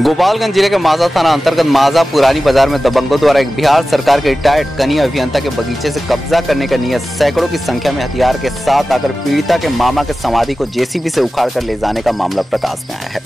गोपालगंज ज़िले के माजा थाना अंतर्गत माजा पुरानी बाज़ार में दबंगों द्वारा एक बिहार सरकार के रिटायर्ड कनीय अभियंता के बगीचे से कब्जा करने का नियत सैकड़ों की संख्या में हथियार के साथ आकर पीड़िता के मामा के समाधि को जेसीबी से उखाड़ कर ले जाने का मामला प्रकाश में आया है।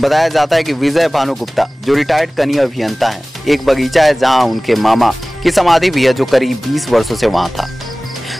बताया जाता है कि विजय भानु गुप्ता, जो रिटायर्ड कनीय अभियंता है, एक बगीचा है जहाँ उनके मामा की समाधि भी है, जो करीब बीस वर्षो से वहाँ था।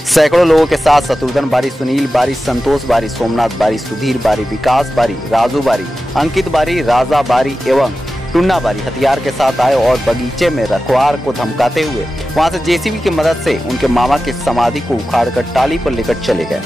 सैकड़ों लोगों के साथ शत्रुघ्न बारी सुनील, बारी संतोष, बारी सोमनाथ, बारी सुधीर, बारी विकास, बारी राजू, बारी अंकित, बारी राजा, बारी एवं टुन्ना, बारी हथियार के साथ आए और बगीचे में रखवार को धमकाते हुए वहाँ से जेसीबी की मदद से उनके मामा की समाधि को उखाड़कर टाली पर लेकर चले गए।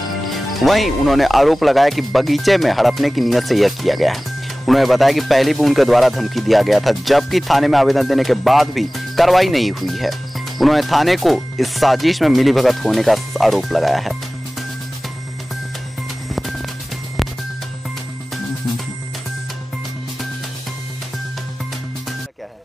वहीं उन्होंने आरोप लगाया कि बगीचे में हड़पने की नीयत से यह किया गया है। उन्होंने बताया कि पहले भी उनके द्वारा धमकी दिया गया था, जबकि थाने में आवेदन देने के बाद भी कार्रवाई नहीं हुई है। उन्होंने थाने को इस साजिश में मिलीभगत होने का आरोप लगाया है।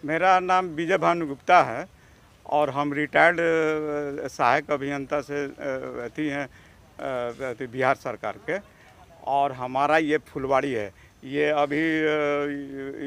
मेरा नाम विजय भानु गुप्ता है और हम रिटायर्ड सहायक अभियंता से अथी हैं बिहार सरकार के और हमारा ये फुलवाड़ी है। ये अभी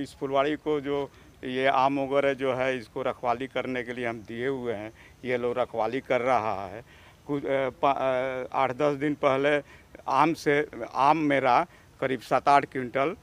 इस फुलवाड़ी को जो ये आम वगैरह जो है, इसको रखवाली करने के लिए हम दिए हुए हैं। ये लोग रखवाली कर रहा है। कुछ आठ दस दिन पहले आम से, आम मेरा करीब सात आठ क्विंटल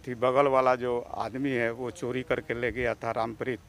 थी। बगल वाला जो आदमी है, वो चोरी करके ले गया था रामप्रीत।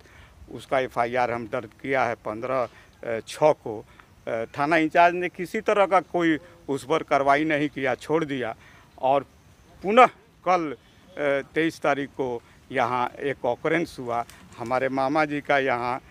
उसका एफआईआर हम दर्ज किया है पंद्रह छः को। थाना इंचार्ज ने किसी तरह का कोई उस पर कार्रवाई नहीं किया, छोड़ दिया। और पुनः कल तेईस तारीख को यहाँ एक ऑकरेंस हुआ। हमारे मामा जी का यहाँ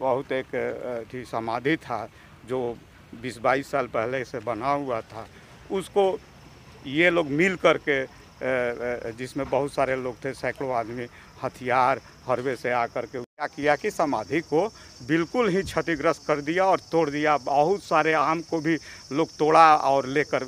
बहुत एक थी समाधि था, जो बीस बाईस साल पहले से बना हुआ था। उसको ये लोग मिल करके जिसमें बहुत सारे लोग थे, सैकड़ों आदमी, हथियार, हरवे से आकर के क्या किया कि समाधि को बिल्कुल ही क्षतिग्रस्त कर दिया और तोड़ दिया। बहुत सारे आम को भी लोग तोड़ा और लेकर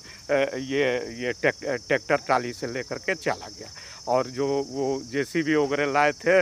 ये ये टेक- ट्रैक्टर ट्राली से लेकर के चला गया। और जो वो जेसीबी वगैरह लाए थे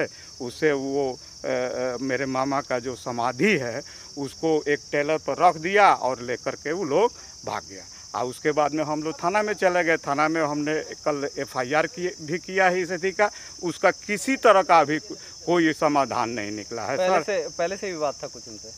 उससे वो अ, अ, मेरे मामा का जो समाधि है उसको एक टेलर पर रख दिया और लेकर के वो लोग भाग गया। और उसके बाद में हम लोग थाना में चले गए। थाना में हमने कल एफआईआर किए भी किया है इस अथी का। उसका किसी तरह का अभी कोई समाधान नहीं निकला है पहले से पहले से विवाद था कुछ उनसे?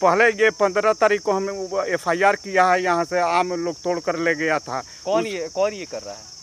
पहले ये पंद्रह तारीख को हमें एफ़ आई आर किया है यहाँ से आम लोग तोड़ कर ले गया था। कौन उस- ये कौन ये कर रहा है?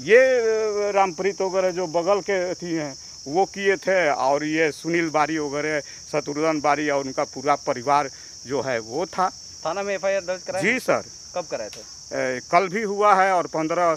ये रामप्रीत वगैरह जो बगल के अथी हैं वो किए थे और ये सुनील बारी वगैरह शत्रुघ्न बारी और उनका पूरा परिवार जो है वो था। थाना में एफआईआर दर्ज कराया जी सर। कब कराए थे? अ, कल भी हुआ है और पंद्रह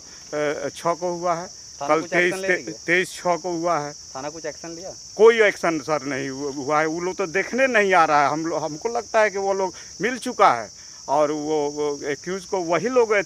छः को हुआ है। कल तेईस? तेईस छः को हुआ है। थाना कुछ एक्शन लिया? कोई एक्शन सर नहीं हुआ है। वो लोग तो देखने नहीं आ रहा है। हम लोग हमको लगता है कि वो लोग मिल चुका है। और वो, वो एक्यूज को वही लोग अ,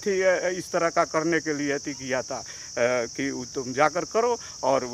इस तरह का करने के लिए थी किया था कि तुम जाकर करो और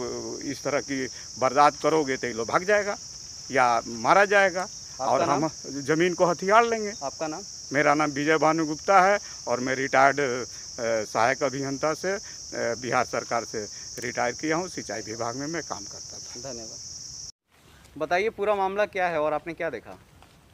इस तरह की बर्दाश्त करोगे तो ये लोग भाग जाएगा या मारा जाएगा और हम ज़मीन को हथियार लेंगे। आपका नाम? मेरा नाम विजय भानु गुप्ता है और मैं रिटायर्ड सहायक अभियंता से बिहार सरकार से रिटायर किया हूँ सिंचाई विभाग में मैं काम करता था। धन्यवाद। बताइए पूरा मामला क्या है और आपने क्या देखा?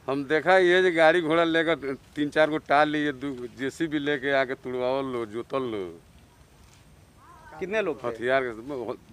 हम देखा ये जो गाड़ी घोड़ा लेकर तीन चार गो टाल लिए जे भी लेके आके तुड़वावल लो जोतल। लो कितने लोग हथियार के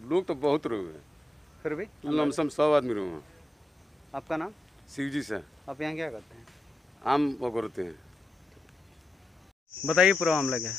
लोग तो बहुत लोग हैं। फिर भी? लमसम सौ आदमी रहो। आपका नाम? शिव जी सर। आप यहाँ क्या करते हैं? आम पकड़ते हैं। बताइए पूरा मामला क्या है?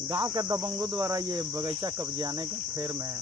गाँव के दबंगों द्वारा ये बगीचा कब्जाने के फेर में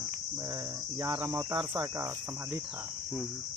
यहाँ रामावतार शाह का समाधि था।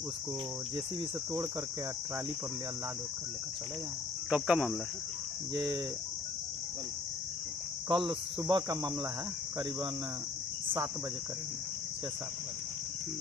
उसको जेसीबी से तोड़ करके ट्राली पर ले लाद कर लेकर चले गए कब का मामला है? ये कल सुबह का मामला है करीबन सात बजे करीब छः सात बजे।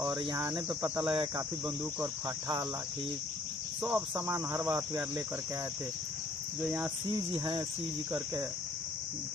और यहाँ आने पे पता लगा काफ़ी बंदूक और फाठा लाठी सब सामान हरवा हथियार लेकर के आए थे। जो यहाँ शिव जी हैं शिव जी करके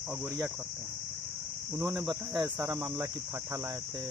अगोरिया करते हैं। उन्होंने बताया सारा मामला कि फाठा लाए थे,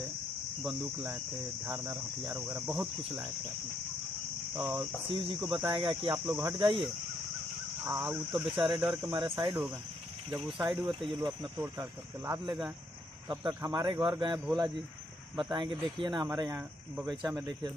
बंदूक लाए थे, धारदार हथियार वगैरह, बहुत कुछ लाए थे अपने। तो शिव जी को बताया गया कि आप लोग हट जाइए। आ वो तो बेचारे डर के मारे साइड हो गए। जब वो साइड हुए तो ये लोग अपना तोड़ ताड़ करके लाद ले गए। तब तक हमारे घर गए भोला जी। बताएँगे देखिए ना, हमारे यहाँ बगीचा में देखिए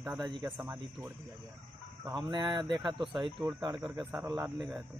दादाजी का समाधि तोड़ दिया गया। तो हमने आया देखा तो सही तोड़ ताड़ करके सारा लाद ले गए थे।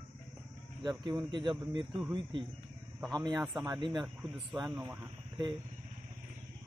जबकि उनकी जब मृत्यु हुई थी तो हम यहाँ समाधि में खुद स्वयं वहाँ थे।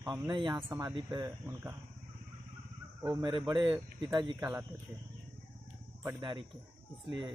हमने यहाँ समाधि पे उनका वो मेरे बड़े पिताजी कहलाते थे पटदारी के। इसलिए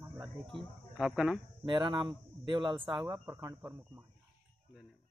मामला देखिए। आपका नाम? मेरा नाम देवलाल साह हुआ प्रखंड प्रमुख मान धन्यवाद।